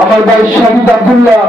আমার ভাই শাহিদ আব্দুল্লাহ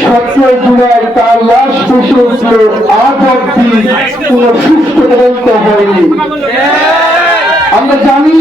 সতেরো জুলাই তার লাশ উঠল আজ অব্দি, কোন সুস্থ তদন্ত হয়নি। আমরা জানি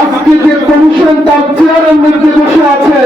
আজকে যে কমিশন তার চেয়ারের মধ্যে বসে আছে,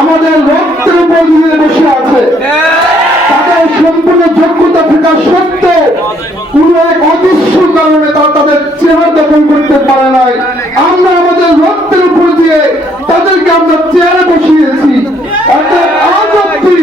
আমাদের রক্তের উপর দিয়ে বসে আছে। তাদের সম্পূর্ণ যোগ্যতা থাকা সত্ত্বেও কোন এক অদৃশ্য কারণে তারা তাদের চেহারা দখল করতে পারে নাই। আমরা আমাদের রক্তের উপর দিয়ে তাদেরকে আমরা চেয়ারে বসিয়েছি অর্থাৎ আজ অব্দি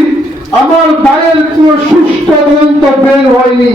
ভাইয়ের কোন সুষ্ঠু তদন্ত বের হয়নি।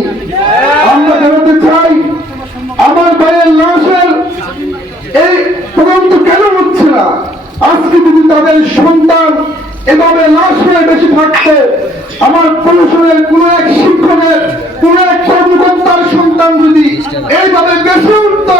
আমরা জানাতে চাই, আমার ভাইয়ের লাশের এই তদন্ত কেন হচ্ছে না? আজকে যদি তাদের সন্তান এভাবে লাশ হয়ে বেশি থাকতো, আমার প্রশাসনের কোন এক শিক্ষকের, কোন এক কর্মকর্তার সন্তান যদি এইভাবে বেশি উঠত,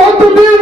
কতদিন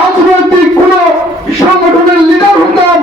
রাজনৈতিক কোন সংগঠনের লিডার হতাম,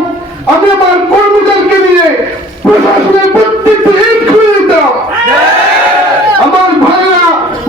আমি আমার কর্মীদেরকে নিয়ে প্রশাসনের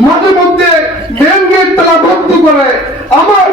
মাঝে মধ্যে মেন তারা বন্ধ করে আমার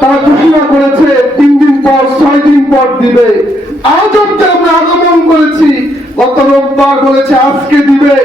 তারা বন্ধ করেছে, তিন দিন পর, ছয় পর দিবে। আজ অব্দি আমরা আগমন করেছি, গত রোববার বলেছে, আজকে দিবে।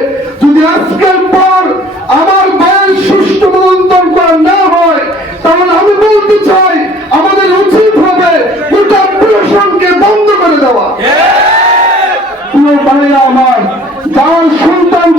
সন্তান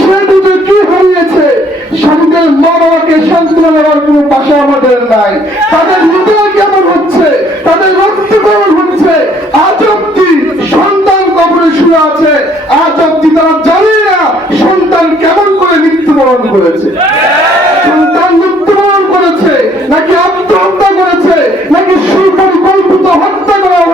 সে কোনো আমাদের নাই। তাদের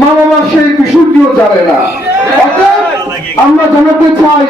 মা বাবা সেই বিষয়টিও জানে না। আমরা জানাতে চাই,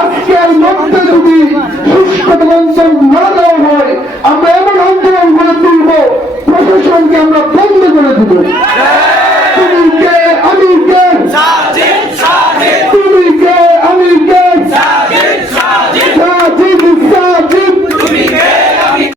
আজকের মধ্যে যদি সুস্থ তদন্ত না দেওয়া হয়, আমরা